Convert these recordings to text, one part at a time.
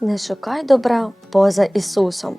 Не шукай добра поза Ісусом.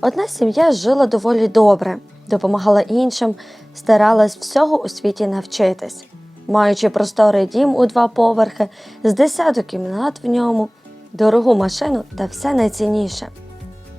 Одна сім'я жила доволі добре, допомагала іншим, старалась всього у світі навчитись. Маючи просторий дім у два поверхи, з десяток кімнат в ньому, дорогу машину та все найцінніше.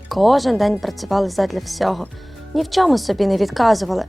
Кожен день працювали задля всього, ні в чому собі не відказували,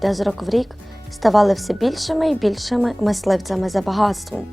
та з рок в рік ставали все більшими і більшими мисливцями за багатством.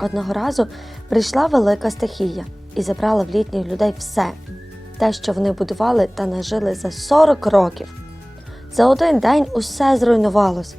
Одного разу прийшла велика стихія і забрала в літніх людей все, те, що вони будували та нажили за 40 років. За один день усе зруйнувалось.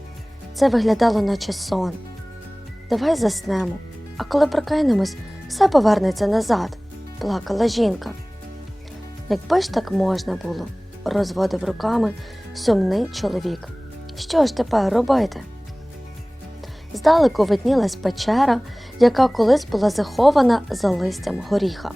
Це виглядало наче сон. Давай заснемо, а коли прокинемось, все повернеться назад, плакала жінка. Якби ж так можна було, розводив руками сумний чоловік. Що ж тепер робити? Здалеку виднілась печера, яка колись була захована за листям горіха,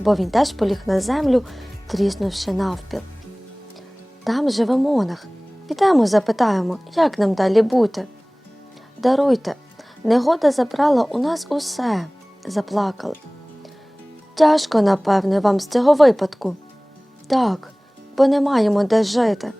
бо він теж поліг на землю, тріснувши навпіл. Там живе монах. Підемо, запитаємо, як нам далі бути. Даруйте, негода забрала у нас усе, заплакали. Тяжко, напевне, вам з цього випадку. Так, бо не маємо де жити.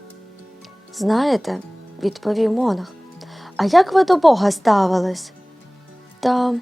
Знаєте, відповів монах, а як ви до Бога ставились? Та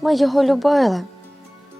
ми його любили.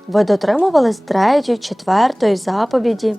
Ви дотримувались третьої, четвертої заповіді.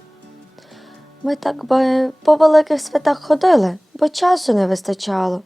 Ми так би по великих святах ходили, бо часу не вистачало.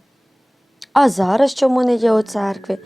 А зараз чому не є у церкві?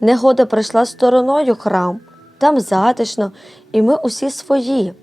Негода прийшла стороною храм, там затишно, і ми усі свої.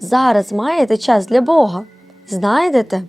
Зараз маєте час для Бога. Знайдете?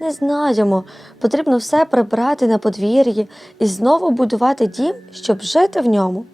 Не знаємо. Потрібно все прибрати на подвір'ї і знову будувати дім, щоб жити в ньому.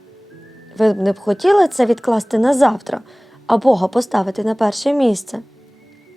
Ви б не б хотіли це відкласти на завтра, а Бога поставити на перше місце?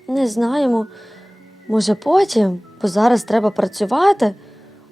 Не знаємо. Може, потім, бо зараз треба працювати,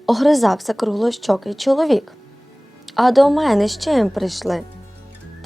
огризався круглощокий чоловік. А до мене з чим прийшли?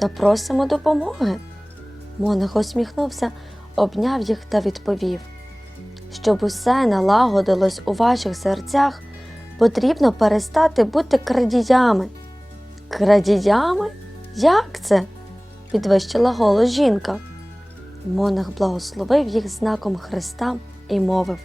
Та просимо допомоги. Монах усміхнувся, обняв їх та відповів: щоб усе налагодилось у ваших серцях, потрібно перестати бути крадіями. Крадіями? Як це? підвищила голос жінка. Монах благословив їх знаком Христа і мовив: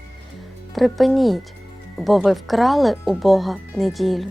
Припиніть, бо ви вкрали у Бога неділю.